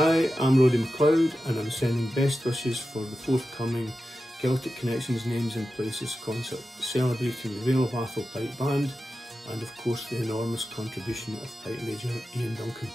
Hi, I'm Roddy MacLeod and I'm sending best wishes for the forthcoming Celtic Connections Names and Places concert celebrating the Vale of Atholl Pipe Band and of course the enormous contribution of Pipe Major Ian Duncan.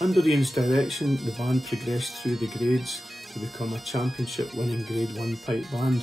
Under Ian's direction, the band progressed through the grades to become a championship winning Grade 1 pipe band,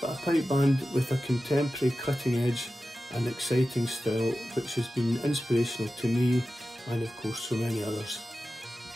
but a pipe band with a contemporary cutting edge and exciting style which has been inspirational to me and of course so many others.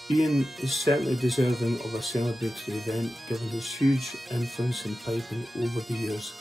Ian is certainly deserving of a celebratory event given his huge influence in piping over the years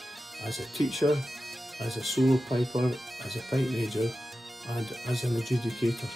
as a teacher, as a solo piper, as a pipe major and as an adjudicator.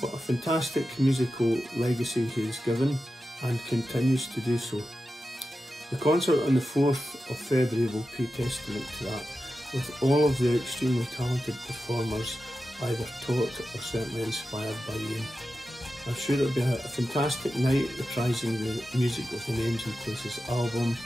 What a fantastic musical legacy he has given and continues to do so. The concert on the 4th of February will pay testament to that, with all of the extremely talented performers either taught or certainly inspired by Ian. I'm sure it'll be a, fantastic night reprising the music of the Names and Places album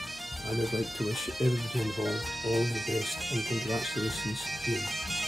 and I'd like to wish everybody involved all the best and congratulations Ian.